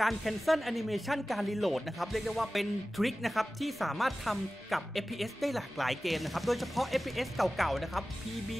การ cancel animation การ reload นะครับ เรียกได้ว่าเป็น trick นะครับ ที่สามารถทำกับ FPS ได้หลากหลายเกมนะครับ โดยเฉพาะ FPS เก่าๆ นะครับ PB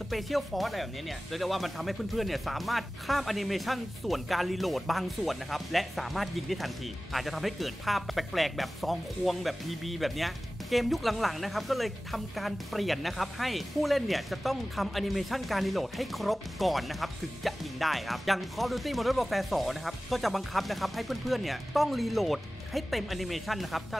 Special Force อะไรแบบนี้เนี่ย เรียกได้ว่ามันทำให้เพื่อนๆ เนี่ยสามารถข้ามแอนิเมชันส่วนการ reload บางส่วนนะครับ และสามารถยิงได้ทันที อาจจะทำให้เกิดภาพแปลกๆ แบบซองควงแบบ PB แบบเนี้ย เกมยุคหลังๆนะครับก็เลยทำการเปลี่ยนนะครับให้ผู้เล่นเนี่ยจะต้องทำแอนิเมชันการ reload ให้ครบก่อนนะครับถึงจะยิงได้ครับอย่าง Call of Duty Modern Warfare 2นะครับก็จะบังคับนะครับให้เพื่อนๆเนี่ยต้อง reload ให้เต็มแอนิเมชันนะครับถ้า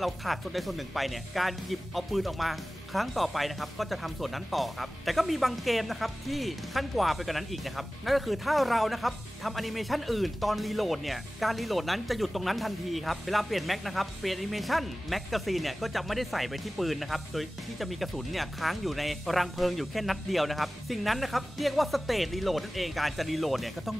เราขาดส่วนใดส่วนหนึ่งไปเนี่ยการหยิบเอาปืนออกมาครั้งต่อไปนะครับก็จะทำส่วนนั้นต่อครับแต่ก็มีบางเกมนะครับที่ขั้นกว่าไปกว่านั้นอีกนะครับนั่นก็คือถ้าเรานะครับ ทำแอนิเมชันอื่นตอน reload เนี่ย การ reload นั้นจะหยุดตรงนั้นทันทีครับ เวลาเปลี่ยน mag นะครับ เปลี่ยนแอนิเมชัน magazine เนี่ย ก็จะไม่ได้ใส่ไปที่ปืนนะครับ โดยที่จะมีกระสุนเนี่ยค้างอยู่ในรังเพลิงอยู่แค่นัดเดียวนะครับ สิ่งนั้นนะครับเรียกว่า state reload นั่นเอง การจะ reload เนี่ยก็ต้อง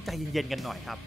ใจเย็นๆกันหน่อยครับ